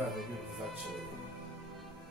guardate che vi faccio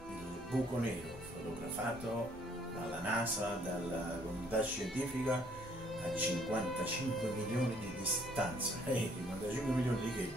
il buco nero fotografato dalla NASA, dalla comunità scientifica a 55 milioni di distanza. Eh, 55 milioni di che?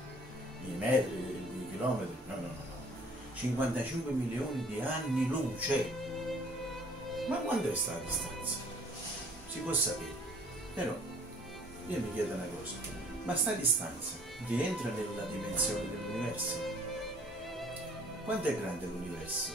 Di metri, di chilometri? No, no, no, no. 55 milioni di anni luce. Ma quando è la distanza? Si può sapere. Però io mi chiedo una cosa, ma sta distanza rientra nella dimensione dell'universo? Quanto è grande l'universo?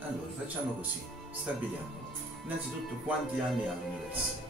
Allora facciamo così, stabiliamo innanzitutto quanti anni ha l'universo.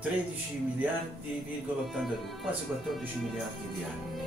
13 miliardi,82, quasi 14 miliardi di anni.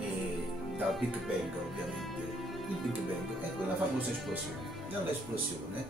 E dal Big Bang ovviamente. Il Big Bang è quella famosa esplosione. Dall'esplosione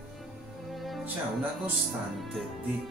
c'è una costante di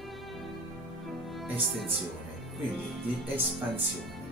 estensione, quindi di espansione.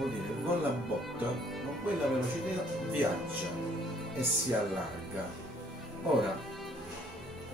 Vuol dire con la botta, con quella velocità viaggia e si allarga. Ora,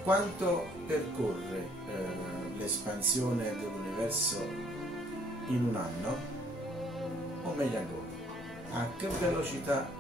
quanto percorre eh, l'espansione dell'universo in un anno? O meglio ancora, a che velocità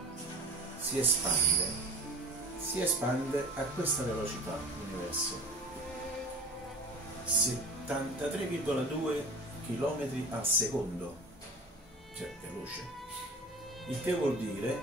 si espande? Si espande a questa velocità l'universo 73,2 km al secondo, cioè veloce. Il che vuol dire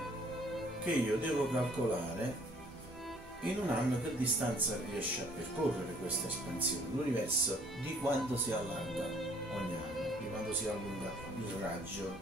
che io devo calcolare in un anno che distanza riesce a percorrere questa espansione, l'universo, di quanto si allarga ogni anno, di quanto si allunga il raggio.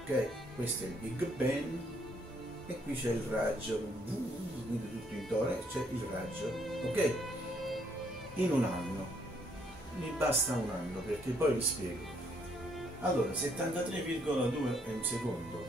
Ok? Questo è il Big Bang e qui c'è il raggio, quindi tutto intorno c'è il raggio. Ok? In un anno mi basta un anno perché poi vi spiego. Allora, 73,2 è un secondo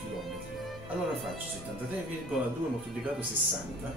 chilometri. Allora faccio 73,2 moltiplicato 60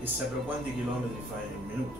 e saprò quanti chilometri fa in un minuto.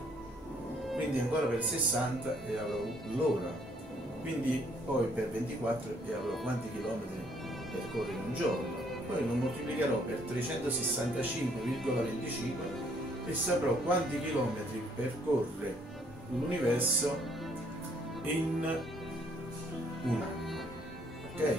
Quindi ancora per 60 e avrò l'ora. Quindi poi per 24 e avrò quanti chilometri percorre in un giorno. Poi lo moltiplicherò per 365,25 e saprò quanti chilometri percorre l'universo in un anno, ok?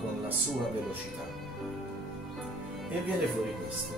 Con la sua velocità. E viene fuori questo.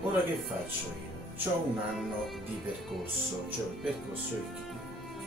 Ora che faccio io? Ho un anno di percorso, cioè il percorso è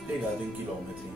spiegato in chilometri.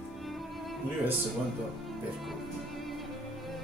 L'universo quanto percorre.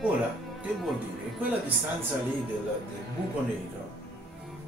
Ora, che vuol dire? Che quella distanza lì del, del buco nero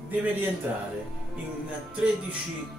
deve rientrare in 13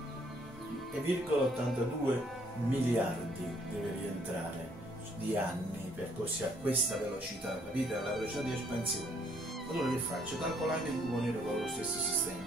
1,82 miliardi deve rientrare di anni percorsi a questa velocità, capite? Alla velocità di espansione. Allora che faccio? Calcolate il buco nero con lo stesso sistema.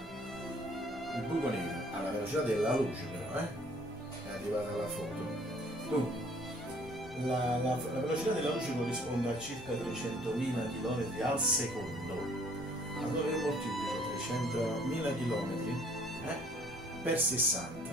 Il buco nero alla velocità della luce però, eh? È arrivata la foto. Dunque, la, la, la, velocità della luce corrisponde a circa 300.000 km al secondo. Allora io moltiplico 300.000 km eh, per 60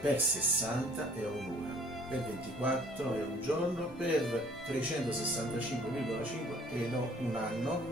per 60 è un'ora, per 24 è un giorno, per 365,5 è un anno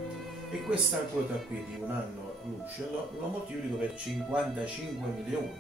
e questa quota qui di un anno luce lo, lo moltiplico per 55 milioni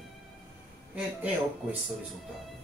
e, e ho questo risultato.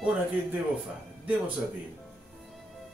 Ora che devo fare? Devo sapere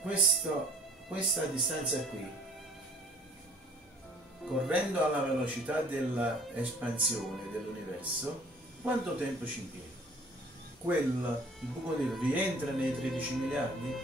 questo, questa distanza qui correndo alla velocità dell'espansione dell'universo quanto tempo ci impiega? Quel, buco nero rientra nei 13 miliardi?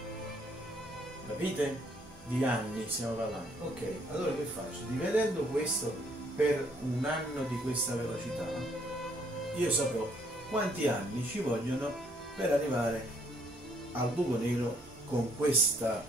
Capite? Di anni stiamo parlando. Ok, allora che faccio? Dividendo questo per un anno di questa velocità, io saprò quanti anni ci vogliono per arrivare al buco nero con questa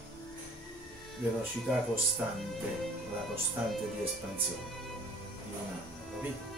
velocità costante, la costante di espansione di un anno, capite?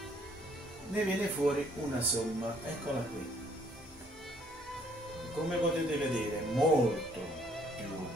Ne viene fuori una somma, eccola qui. Come potete vedere molto più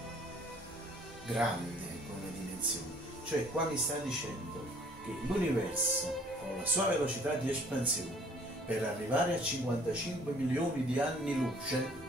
grande come dimensione. Cioè qua mi sta dicendo che l'universo con la sua velocità di espansione per arrivare a 55 milioni di anni luce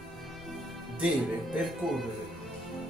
deve percorrere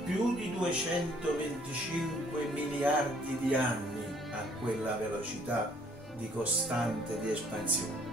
più di 225 miliardi di anni a quella velocità di costante di espansione.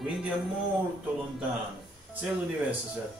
Quindi è molto lontano. Se l'universo sia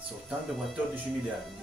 soltanto 14 miliardi,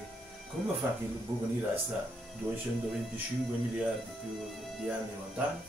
come fa che il buco nero sta 225 miliardi più di anni lontano?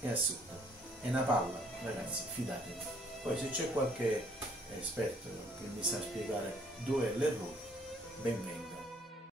È assurdo, è una palla, ragazzi, fidatevi. Poi se c'è qualche esperto che mi sa spiegare dove è l'errore, benvenga.